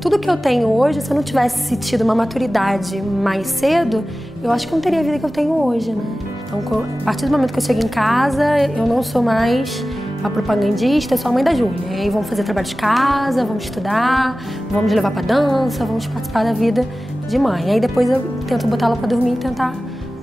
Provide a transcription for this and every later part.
tudo que eu tenho hoje, se eu não tivesse tido uma maturidade mais cedo, eu acho que não teria a vida que eu tenho hoje, né? Então, a partir do momento que eu chego em casa, eu não sou mais a propagandista, eu sou a mãe da Júlia. E aí vamos fazer trabalho de casa, vamos estudar, vamos levar para dança, vamos participar da vida de mãe. E aí depois eu tento botar ela para dormir e tentar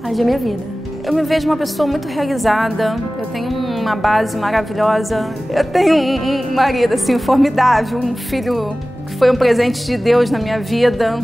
agir a minha vida. Eu me vejo uma pessoa muito realizada, eu tenho uma base maravilhosa, eu tenho um, marido assim formidável, um filho foi um presente de Deus na minha vida.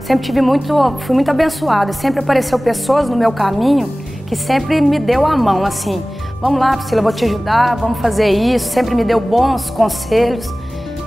Sempre tive muito, fui muito abençoada, sempre apareceu pessoas no meu caminho que sempre me deu a mão, assim, vamos lá, Priscila, vou te ajudar, vamos fazer isso, sempre me deu bons conselhos.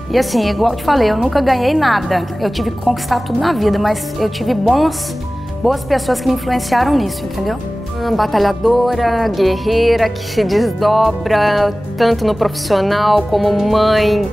E assim, igual eu te falei, eu nunca ganhei nada. Eu tive que conquistar tudo na vida, mas eu tive bons, boas pessoas que me influenciaram nisso, entendeu? Uma batalhadora, guerreira, que se desdobra tanto no profissional como mãe.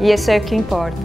E isso é o que importa.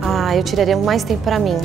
Ah, eu tiraria mais tempo para mim.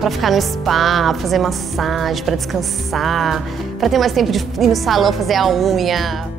Para ficar no spa, fazer massagem, para descansar, para ter mais tempo de ir no salão fazer a unha.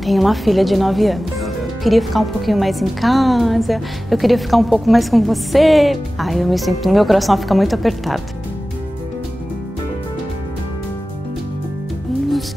Tenho uma filha de 9 anos. Eu queria ficar um pouquinho mais em casa, eu queria ficar um pouco mais com você. Ah, eu me sinto, meu coração fica muito apertado.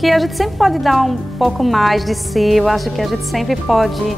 Que a gente sempre pode dar um pouco mais de si, eu acho que a gente sempre pode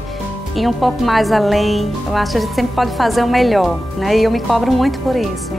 ir um pouco mais além, eu acho que a gente sempre pode fazer o melhor, né? E eu me cobro muito por isso.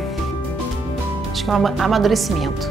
Acho que é um amadurecimento.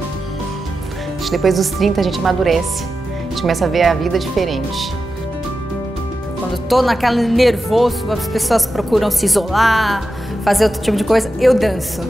Acho que depois dos 30 a gente amadurece gente começa a ver a vida diferente. Quando estou naquele nervoso, as pessoas procuram se isolar, fazer outro tipo de coisa, eu danço.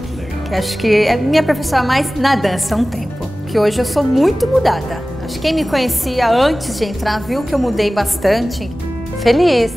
Que acho que é minha professora mais na dança há um tempo. Que hoje eu sou muito mudada. Acho que quem me conhecia antes de entrar viu que eu mudei bastante. Feliz,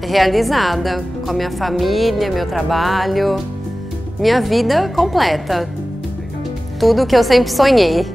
realizada com a minha família, meu trabalho, minha vida completa. Tudo que eu sempre sonhei.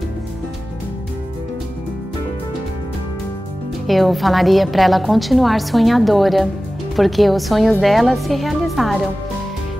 eu falaria para ela continuar sonhadora, porque os sonhos dela se realizaram.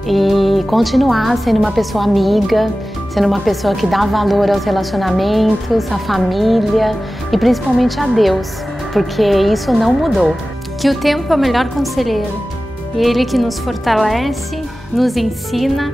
E continuar sendo uma pessoa amiga, sendo uma pessoa que dá valor aos relacionamentos, à família e principalmente a Deus, porque isso não mudou. Que o tempo é o melhor conselheiro. Ele que nos fortalece, nos ensina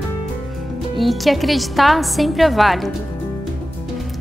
e que acreditar sempre é válido.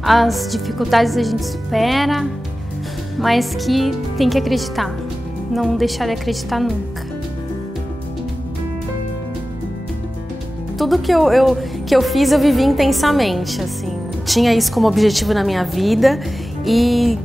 As dificuldades a gente supera, mas que tem que acreditar, não deixar de acreditar nunca. Tudo que eu, eu, que eu fiz eu vivi intensamente, assim. Tinha isso como objetivo na minha vida e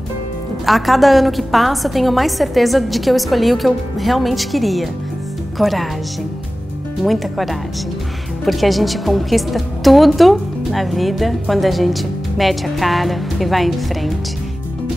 a cada ano que passa eu tenho mais certeza de que eu escolhi o que eu realmente queria. Coragem, muita coragem, porque a gente conquista tudo na vida quando a gente mete a cara e vai em frente.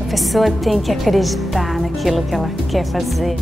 A pessoa tem que acreditar naquilo que ela quer fazer.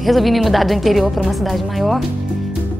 Resolvi me mudar do interior para uma cidade maior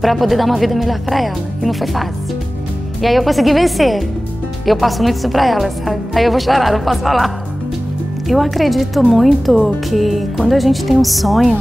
para poder dar uma vida melhor para ela. E não foi fácil. E aí eu consegui vencer. Eu passo muito isso para ela, sabe? Aí eu vou chorar, não posso falar. Eu acredito muito que quando a gente tem um sonho,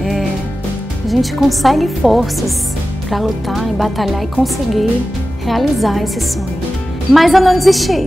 é, a gente consegue forças para lutar e batalhar e conseguir realizar esse sonho. Mas eu não desisti.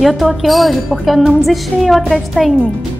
E eu tô aqui hoje porque eu não desisti, eu acreditei em mim.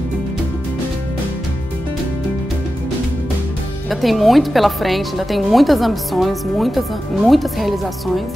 Ainda tem muito pela frente, ainda tem muitas ambições, muitas, muitas realizações.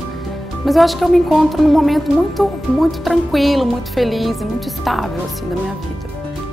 Mas eu acho que eu me encontro num momento muito, muito tranquilo, muito feliz e muito estável assim da minha vida.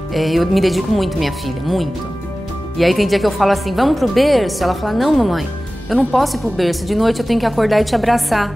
É, eu me dedico muito à minha filha, muito. E aí tem dia que eu falo assim, vamos pro berço? Ela fala, não mamãe, eu não posso ir pro berço, de noite eu tenho que acordar e te abraçar.